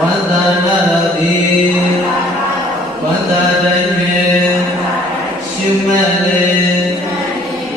ဝန္တာနာတိဝန္တာတိုင်းဖြင့်ရှုမှတ်လေ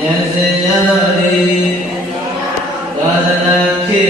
ဉာဏ်စင်ရတော်ဒီသာသနာခေ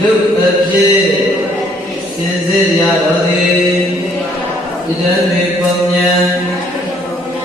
လူပဖြစ်စင်စစ်ရတော်သည်ဣဒံမေပုံညာ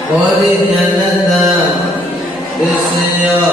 ဘောဓိဉာဏတ္တသစ္စယော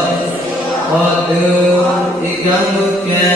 ဟောတုဧကံမုကံ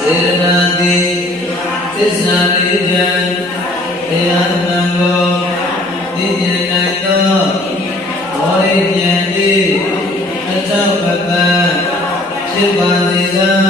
စေရနာတိသစ္စာလေးဉာဏ်တရားမှန်ကိုသိမြင်နိုင်သောဘောဓိဉာဏ်သည်အထောက်ပံ့ဖြစ်ပါစေသော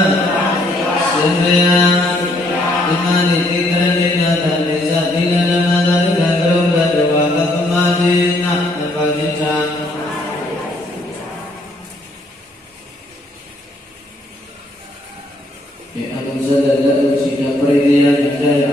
စင်မြာဒီမနိတိကရဏိနာတမေသတိလနမသာဒုက္ခကရုဏတဝါကပမတိနာအပနိဋ္အလုံးစက်လက်အုပ်ရှိတဲ့ပရိသေယကကြရ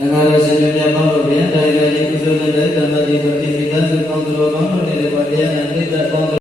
အနာရစင်မြတ်မောဗျာတရားရည်ကုသိုလ်နဲ့ဓမ္မတိတို့တိမိသားစုကောင်းတော်ကောင်းတို့နဲ့ပါတရားနဲ့သိတတ်ကောင်း